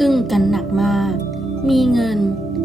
อึ้งกันหนักมาก มีเงิน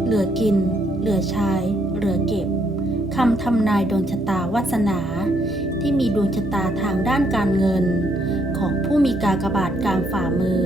เหลือกิน เหลือใช้ เหลือเก็บคำทำนายดวงชะตาวาสนา ที่มีดวงชะตาทางด้านการเงิน ของผู้มีกากบาทกลางฝ่ามือ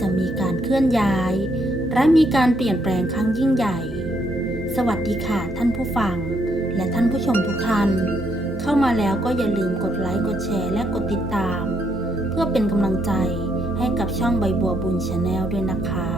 จะมีการเคลื่อนย้าย และมีการเปลี่ยนแปลงครั้งยิ่งใหญ่ สวัสดีค่ะท่านผู้ฟัง และท่านผู้ชมทุกท่าน เข้ามาแล้วก็อย่าลืมกดไลค์กดแชร์และกดติดตาม เพื่อเป็นกำลังใจ ให้กับช่องใบบัวบุญชาแนลด้วยนะคะ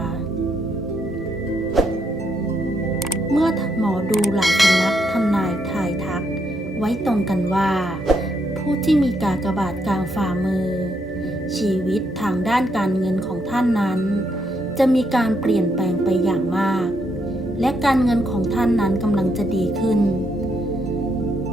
เมื่อหมอดูหลายสำนักทำนายทายทัก ไว้ตรงกันว่า ผู้ที่มีกากบาทกลางฝ่ามือ ชีวิตทางด้านการเงินของท่านนั้น จะมีการเปลี่ยนแปลงไปอย่างมาก และการเงินของท่านนั้นกำลังจะดีขึ้น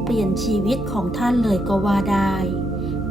เปลี่ยนชีวิตของท่านเลยก็ว่าได้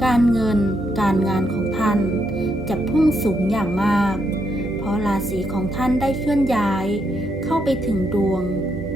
การเงินการงานของท่าน จะพุ่งสูงอย่างมาก เพราะราศีของท่านได้เคลื่อนย้าย เข้าไปถึงดวง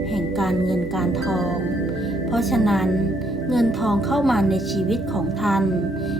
แห่งการเงินการทอง เพราะฉะนั้นเงินทองเข้ามาในชีวิตของท่าน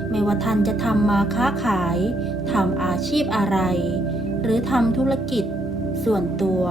ไม่ว่าท่านจะทำมาค้าขายทำอาชีพอะไร หรือทำธุรกิจ ส่วนตัว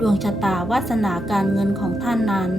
ดวงชะตาวาสนาการเงินของท่านนั้น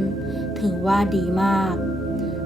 ถือว่าดีมาก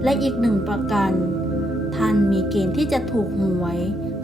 และอีกหนึ่งประกัน ท่านมีเกณฑ์ที่จะถูกหวย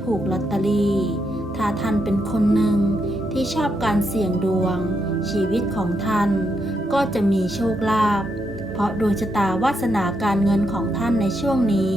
ถูกลอตเตอรี่ ถ้าท่านเป็นคนหนึ่งที่ชอบการเสี่ยงดวง ชีวิตของท่านก็จะมีโชคลาภ เพราะดวงชะตาวาสนาการเงินของท่านในช่วงนี้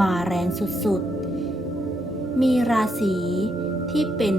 มาแรงสุดๆ มีราศีที่เป็น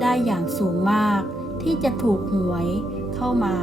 ได้อย่างสูงมาก ที่จะถูกหวยเข้ามา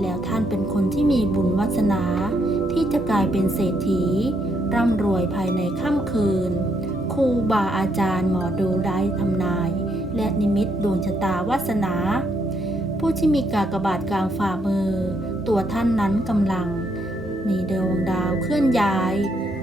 แล้วท่านเป็นคนที่มีบุญวาสนา ที่จะกลายเป็นเศรษฐีร่ำรวยภายในค่ำคืน ครูบาอาจารย์หมอดูได้ทำนาย และนิมิตดวงชะตาวาสนา ผู้ที่มีกากบาทกลางฝ่ามือ ตัวท่านนั้นกำลัง มีดวงดาวเคลื่อนย้าย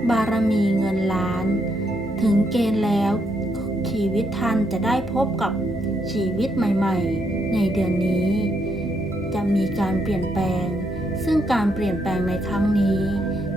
บารมีเงินล้าน ถึงเกณฑ์แล้วชีวิตท่านจะได้พบกับชีวิตใหม่ ๆ ในเดือนนี้ จะมีการเปลี่ยนแปลง ซึ่งการเปลี่ยนแปลงในครั้งนี้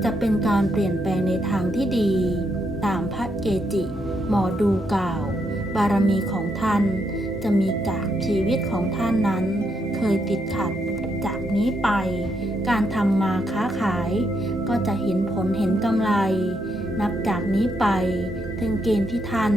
จะเป็นการเปลี่ยนแปลงในทางที่ดี ตามพระเกจิ หมอดูกล่าว บารมีของท่าน จะมีจากชีวิตของท่านนั้น เคยติดขัดจากนี้ไป การทำมาค้าขาย ก็จะเห็นผลเห็นกำไร นับจากนี้ไป ถึงเกณฑ์ที่ท่าน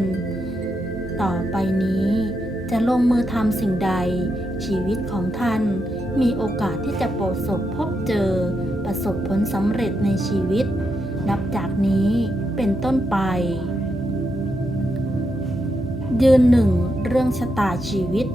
ต่อไปนี้จะลงมือทำสิ่งใด ชีวิตของท่าน มีโอกาสที่จะประสบพบเจอ ประสบผลสำเร็จในชีวิต นับจากนี้เป็นต้นไป ยืนหนึ่งเรื่องชะตาชีวิต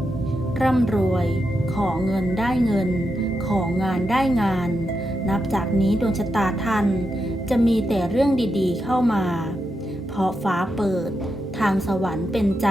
ร่ำรวย ขอเงินได้เงิน ของงานได้งาน นับจากนี้ดวงชะตาท่านจะมีแต่เรื่องดีๆเข้ามา เพราะฟ้าเปิด ทางสวรรค์เป็นใจ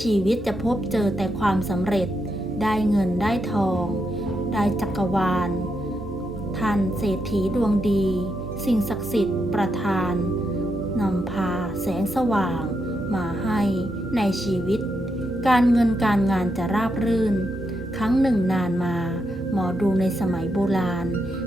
ชีวิตจะพบเจอแต่ความสำเร็จ ได้เงินได้ทอง ได้จักรวาล ท่านเศรษฐีดวงดี สิ่งศักดิ์สิทธิ์ประทานนำพาแสงสว่าง มาให้ในชีวิต การเงินการงานจะราบรื่น ครั้งหนึ่งนานมา หมอดูในสมัยโบราณ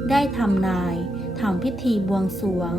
ได้ทำนายทำพิธีบวงสรวง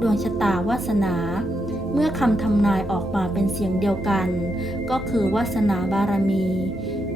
ดวงชะตาวาสนา เมื่อคำทำนายออกมาเป็นเสียงเดียวกัน ก็คือวาสนาบารมี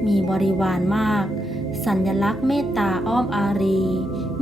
มีบริวารมาก สัญลักษณ์เมตตาอ้อมอารี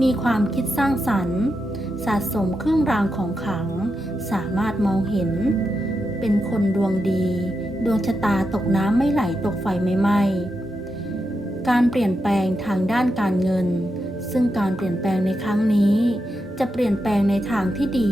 มีความคิดสร้างสรรค์ สะสมเครื่องรางของขลัง สามารถมองเห็น เป็นคนดวงดี ดวงชะตาตกน้ำไม่ไหลตกไฟไม่ไหม้การเปลี่ยนแปลงทางด้านการเงิน ซึ่งการเปลี่ยนแปลงในครั้งนี้ จะเปลี่ยนแปลงในทางที่ดี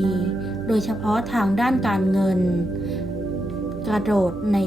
โดยเฉพาะทางด้านการเงิน กระโดดใน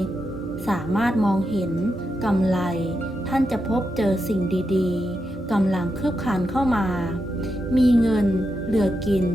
สามารถมองเห็นกำไร ท่านจะพบเจอสิ่งดี ๆ กำลังคืบคลานเข้ามา มีเงิน เหลือกิน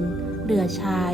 เหลือใช้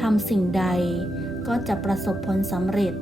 ทำสิ่งใดก็จะประสบผลสำเร็จ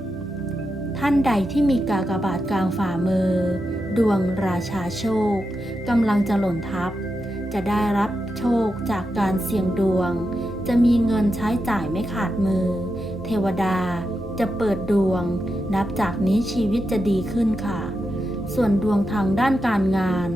ท่านใดที่มีกากบาทกลางฝ่ามือ ดวงราชาโชคกำลังจะหล่นทับ จะได้รับโชคจากการเสี่ยงดวง จะมีเงินใช้จ่ายไม่ขาดมือ เทวดาจะเปิดดวง นับจากนี้ชีวิตจะดีขึ้นค่ะ ส่วนดวงทางด้านการงาน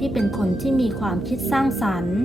ที่เป็นคนที่มีความคิดสร้างสรรค์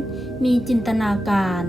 มีจินตนาการ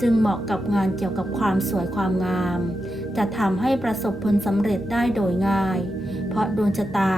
จึงเหมาะกับงานเกี่ยวกับความสวยความงาม จะทำให้ประสบผลสำเร็จได้โดยง่าย เพราะดวงชะตา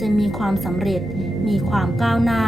จะมีความสำเร็จ มีความก้าวหน้า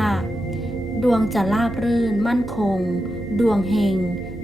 ดวงจะราบรื่น มั่นคง ดวงเฮง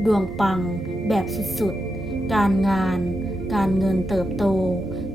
ดวงปัง แบบสุดๆ การงาน การเงินเติบโต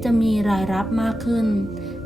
จะมีรายรับมากขึ้น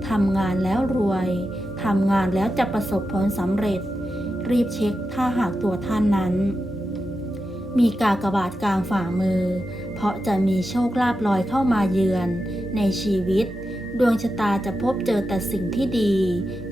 ทำงานแล้วรวย ทำงานแล้วจะประสบผลสำเร็จ รีบเช็คถ้าหากตัวท่านนั้น มีกากบาทกลางฝ่ามือ เพราะจะมีโชคลาภลอยเข้ามาเยือน ในชีวิต ดวงชะตาจะพบเจอแต่สิ่งที่ดี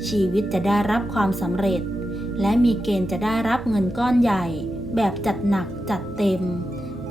ชีวิตจะได้รับความสำเร็จ และมีเกณฑ์จะได้รับเงินก้อนใหญ่ แบบจัดหนักจัดเต็ม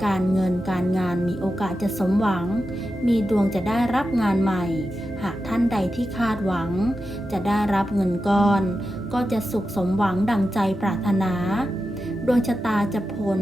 การเงินการงานมีโอกาสจะสมหวัง มีดวงจะได้รับงานใหม่ หากท่านใดที่คาดหวัง จะได้รับเงินก้อน ก็จะสุขสมหวังดังใจปรารถนา ดวงชะตาจะพ้น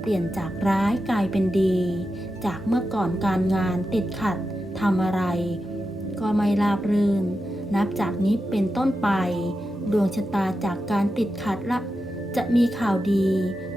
เปลี่ยนจากร้ายกลายเป็นดี จากเมื่อก่อนการงานติดขัดทำอะไร ก็ไม่ราบรื่น นับจากนี้เป็นต้นไป ดวงชะตาจากการติดขัดละ จะมีข่าวดี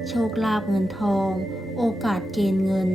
โชคลาภเงินทอง โอกาสเกณฑ์เงิน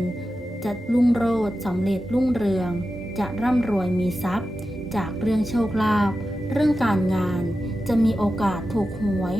จะรุ่งโรจน์สำเร็จรุ่งเรือง จะร่ำรวยมีทรัพย์ จากเรื่องโชคลาภเรื่องการงาน จะมีโอกาสถูกหวย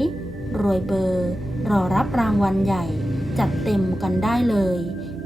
รวยเบอร์ รอรับรางวัลใหญ่ จัดเต็มกันได้เลย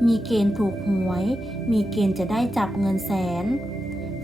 มีเกณฑ์ถูกหวย มีเกณฑ์จะได้จับเงินแสน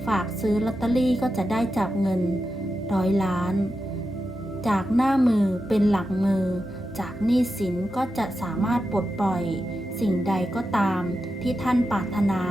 ฝากซื้อลอตเตอรี่ก็จะได้จับเงินร้อยล้าน จากหน้ามือเป็นหลังมือ จากหนี้สินก็จะสามารถปลดปล่อย สิ่งใดก็ตามที่ท่านปรารถนา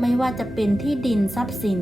ไม่ว่าจะเป็นที่ดินทรัพย์สิน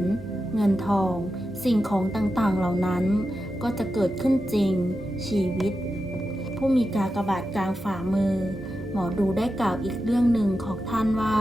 เงินทอง สิ่งของต่างๆเหล่านั้น ก็จะเกิดขึ้นจริง ชีวิต ผู้มีกากบาทกลางฝ่ามือ หมอดูได้กล่าวอีกเรื่องหนึ่งของท่านว่า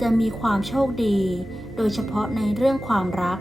จะมีความโชคดี โดยเฉพาะในเรื่องความรัก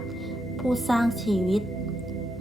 ผู้สร้างชีวิต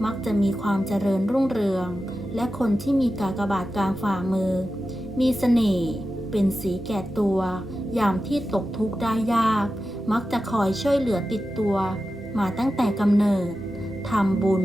มักจะมีความเจริญรุ่งเรือง และคนที่มีกากบาทกลางฝ่ามือ มีเสน่ห์ เป็นสีแก่ตัว ยามที่ตกทุกข์ได้ยาก มักจะคอยช่วยเหลือติดตัว มาตั้งแต่กำเนิดทำบุญ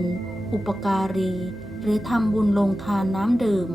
อุปการี หรือทำบุญลงทานน้ำดื่ม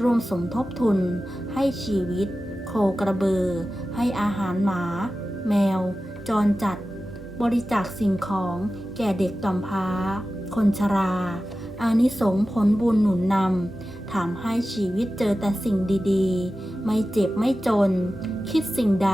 รวมสมทบทุน ให้ชีวิต โคกระเบือ ให้อาหารหมา แมว จรจัด บริจาคสิ่งของแก่เด็กกำพร้า คนชรา อานิสงส์ผลบุญหนุนนำทำให้ชีวิตเจอแต่สิ่งดีๆ ไม่เจ็บไม่จน คิดสิ่งใด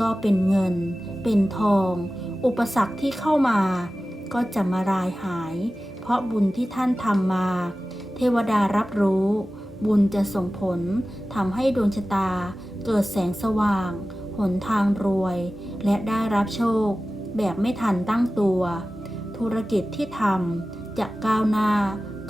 ก็เป็นเงิน เป็นทอง อุปสรรคที่เข้ามา ก็จะมารายหาย เพราะบุญที่ท่านทำมา เทวดารับรู้ บุญจะส่งผลทำให้ดวงชะตา เกิดแสงสว่าง หนทางรวย และได้รับโชค แบบไม่ทันตั้งตัว ธุรกิจที่ทำ จะก้าวหน้า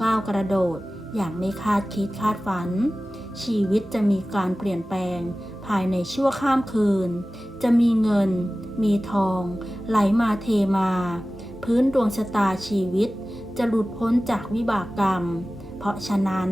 ก้าวกระโดด อย่างไม่คาดคิดคาดฝัน ชีวิตจะมีการเปลี่ยนแปลง ภายในชั่วข้ามคืน จะมีเงิน มีทอง ไหลมาเทมา พื้นดวงชะตาชีวิต จะหลุดพ้นจากวิบากกรรม เพราะฉะนั้น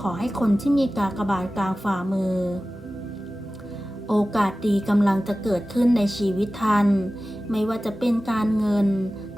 ขอให้คนที่มีกากบาทกลางฝ่ามือ โอกาสดีกำลังจะเกิดขึ้นในชีวิตท่าน ไม่ว่าจะเป็นการเงิน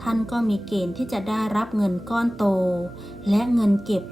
ท่านก็มีเกณฑ์ที่จะได้รับเงินก้อนโต และเงินเก็บ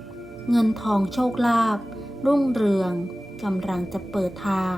เงินทองโชคลาภรุ่งเรืองกำลังจะเปิดทาง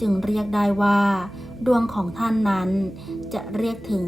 จึงเรียกได้ว่า ดวงของท่านนั้น จะเรียกถึง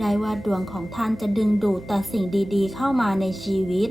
ได้ว่าดวงของท่านจะดึงดูดแต่สิ่งดีๆ เข้ามาในชีวิต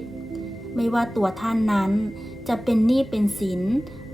ไม่ว่าตัวท่านนั้น จะเป็นหนี้เป็นสิน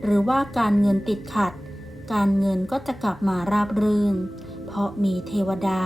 หรือว่าการเงินติดขัด การเงินก็จะกลับมาราบรื่น เพราะมีเทวดา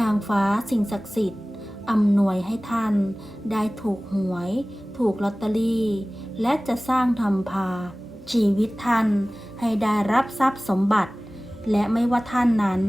นางฟ้าสิ่งศักดิ์สิทธิ์อำนวยให้ท่าน ได้ถูกหวย ถูกลอตเตอรี่ และจะสร้างทำพา ชีวิตท่านให้ได้รับทรัพย์สมบัติ และไม่ว่าท่านนั้น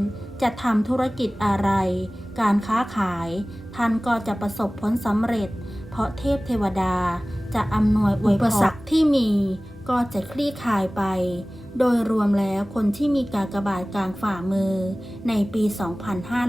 จะทำธุรกิจอะไร การค้าขาย ท่านก็จะประสบผลสำเร็จ เพราะเทพเทวดาจะอำนวยอวยพรที่มี ก็จะคลี่คลายไป โดยรวมแล้วคนที่มีกากบาทกลางฝ่ามือในปี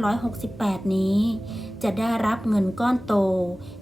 2568 นี้ จะได้รับเงินก้อนโต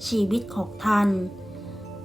ชีวิตของท่าน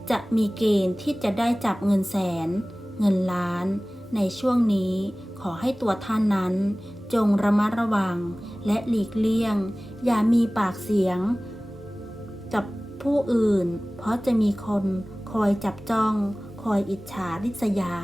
จะมีเกณฑ์ที่จะได้จับเงินแสน เงินล้าน ในช่วงนี้ขอให้ตัวท่านนั้น จงระมัดระวังและหลีกเลี่ยง อย่ามีปากเสียง กับผู้อื่น เพราะจะมีคนคอยจับจ้อง คอยอิจฉาริษยา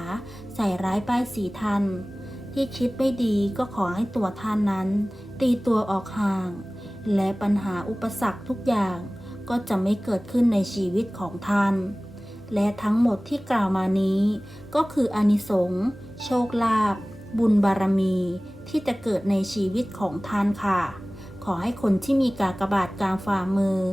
ใส่ร้ายป้ายสีท่าน ที่คิดไม่ดีก็ขอให้ตัวท่านนั้น ตีตัวออกห่าง และปัญหาอุปสรรคทุกอย่างก็จะไม่เกิดขึ้นในชีวิตของท่าน และทั้งหมดที่กล่าวมานี้ ก็คืออนิสงส์โชคลาภบุญบารมีที่จะเกิดในชีวิตของท่านค่ะ ขอให้คนที่มีกากบาทกลางฝ่ามือ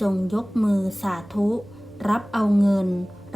จงยกมือสาธุ รับเอาเงิน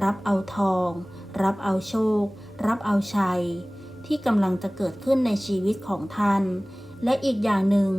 รับเอาทอง รับเอาโชค รับเอาชัย ที่กำลังจะเกิดขึ้นในชีวิตของท่าน และอีกอย่างหนึ่ง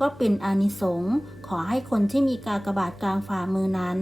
ก็เป็นอานิสงส์ขอให้คนที่มีกากบาทกลางฝ่ามือนั้น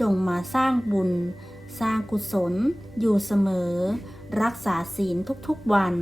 จงมาสร้างบุญ สร้างกุศล อยู่เสมอ รักษาศีลทุกๆวัน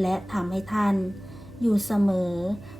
และทำให้ท่าน อยู่เสมอ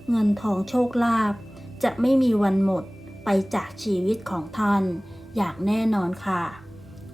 เงินทองโชคลาภจะไม่มีวันหมดไปจากชีวิตของท่าน อย่างแน่นอนค่ะ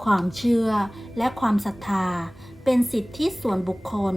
ความเชื่อและความศรัทธา เป็นสิทธิส่วนบุคคล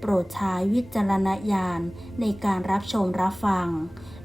โปรดใช้วิจารณญาณในการรับชมรับฟัง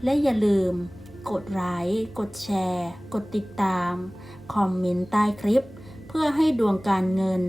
และอย่าลืม กดไลค์กดแชร์ กดติดตาม คอมเมนต์ใต้คลิป เพื่อให้ดวงการเงิน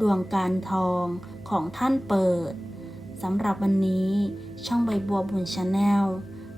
ดวงการทองของท่านเปิดสำหรับวันนี้ช่องใบบัวบุญชาแนล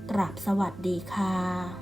ตรับสวัสดีค่ะ